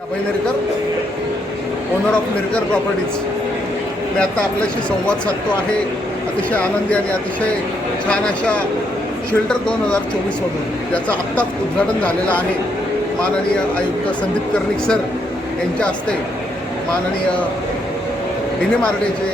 Abhay Nerkar owner of Nerkar properties मी आता आपल्याशी संवाद साधतो आहे. अतिशय आनंदी आणि अतिशय छान अशा शेल्टर दोन हजार चोवीसमधून ज्याचं आत्ताच उद्घाटन झालेलं आहे. माननीय आयुक्त संदीप कर्णिक सर यांच्या हस्ते. माननीय डिने मार्डेचे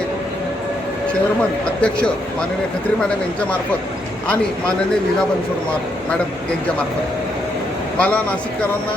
चेअरमन अध्यक्ष माननीय खत्री मॅडम यांच्यामार्फत आणि माननीय लीला बनसोड मार मॅडम यांच्यामार्फत मला नाशिककरांना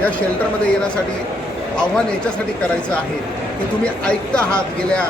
या शेल्टरमध्ये येण्यासाठी आव्हान याच्यासाठी करायचं आहे की तुम्ही ऐकता आहात गेल्या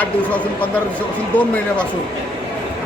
आठ दिवसापासून पंधरा दिवसापासून दोन महिन्यापासून.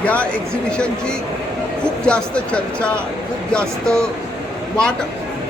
या एक्झिबिशनची खूप जास्त चर्चा खूप जास्त वाट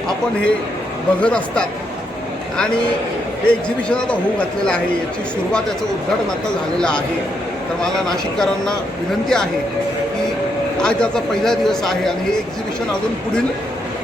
आपण हे बघत असतात. आणि हे एक्झिबिशन आता होऊ घातलेलं आहे याची सुरुवात याचं उद्घाटन आता झालेलं आहे. तर मला नाशिककरांना विनंती आहे की आज त्याचा पहिला दिवस आहे आणि हे एक्झिबिशन अजून पुढील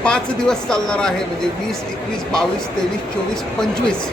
पाच दिवस चालणार आहे म्हणजे वीस एकवीस बावीस तेवीस चोवीस पंचवीस.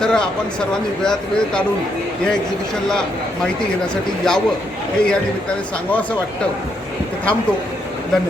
तर आपण सर्वांनी वेळात वेळ काढून या एक्झिबिशनला माहिती घेण्यासाठी यावं हे या निमित्ताने सांगावं असं वाटतं. ते थांबतो. धन्यवाद.